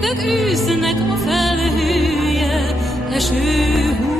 Hideg ősznek a felhője, eső hú.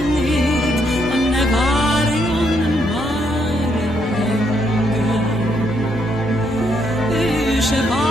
Shabbat.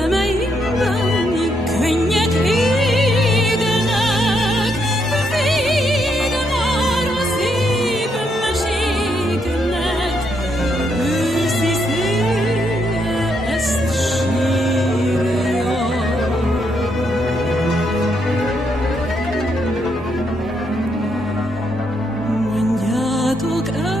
多可。